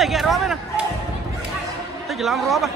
ឯងគេរាប់ឯណាទៅច្រឡំរាប់ហ៎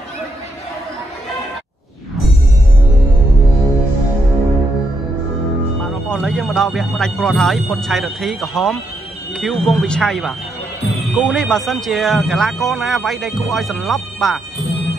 បាទបងប្អូនឥឡូវយើងមកដល់វគ្គផ្ដាច់ព្រាត់ហើយពុតឆៃរទ្ធីក្រហមឃីវវងវិឆ័យបាទគូនេះបើសិនជាកីឡាករណាវាយដៃគូឲ្យសន្លប់បាទ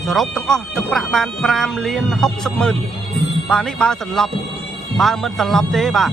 សរុបទាំងអស់ទឹកប្រាក់បាន5លាន60ម៉ឺនបាទនេះបើសន្លប់បើមិនសន្លប់ទេបាទ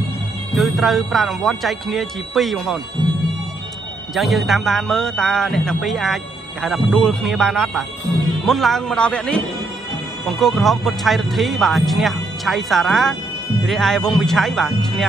គឺត្រូវប្រាក់រង្វាន់ចែកគ្នាជា2បងប្អូន អញ្ចឹងយើងតាមដានមើលតើអ្នកទាំងពីរអាចគេហៅថាផ្ដួលគ្នាបានអត់បាទមុនឡើងមកដល់វគ្គនេះបង្គោលក្រហមពុតឆៃរទ្ធីបាទឈ្នះឆៃសារ៉ារីឯវងវិឆ័យបាទឈ្នះ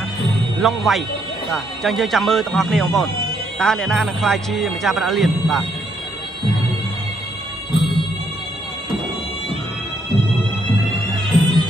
ឡុងវៃបាទអញ្ចឹងយើងចាំមើលទាំងអស់គ្នាបងប្អូនតើអ្នកណានឹងខ្លាយជាម្ចាស់ប្រាក់លានបាទ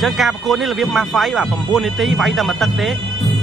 ចឹងការប្រកួតនេះរបៀបម៉ាហ្វៃបាទ9នាទីវាយតែមួយទឹកទេ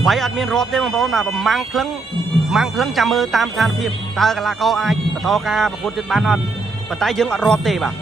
វាយអត់មានរាប់ទេបងប្អូនបាទប្រម៉ាំងភ្លឹងម៉ាំងភ្លឹងចាំមើលតាមស្ថានភាពតើកីឡាករអាចបន្តការប្រកួតទៀតបានអត់ប៉ុន្តែយើងអត់រាប់ទេបាទ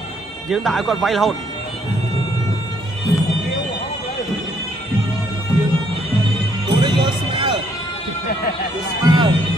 យើងដាក់ឲ្យគាត់វាយរហូត Đúng đấy, vô smile. Vô smile.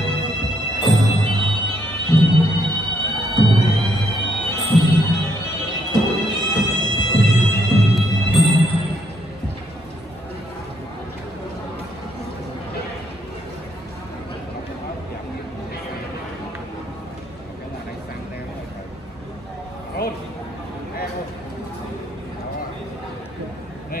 បា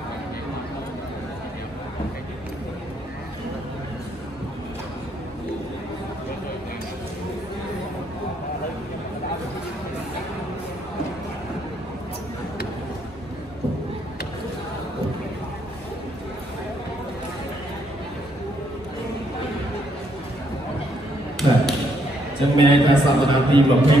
ចឹងមានន័យថាសប្តាហ៍ទី20ហើយ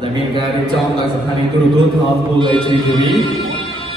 ដែលមានការរៀបចំដោយស្ថានីយទូរទស្សន៍ Cloud Full HD TV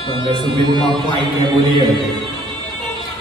បាទដែលសុវិនមកផ្លៃកម្ពុជា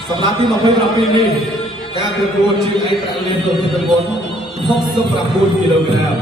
សប្តាហ៍ទី27នេះការប្រកួតជើងឯកប្រាក់លានលោកទិមុន69គីឡូក្រាម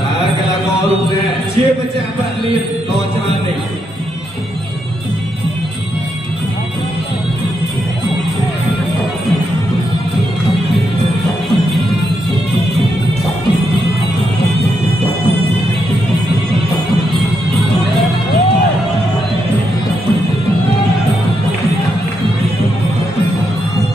តើកីឡាកររូបណាជាម្ចាស់ប្រាក់លានដ៏ច្រើននេះ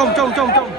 中中中中。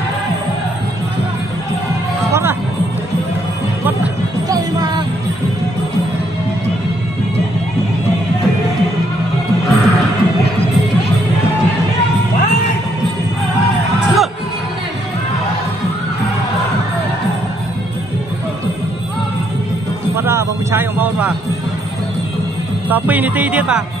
背你这一点吧。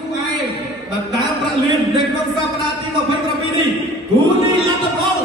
ខ្លួនឯងដណ្ដើមប្រាក់លាននៅក្នុងសប្តាហ៍ទី27នេះគូនេះអត្តពល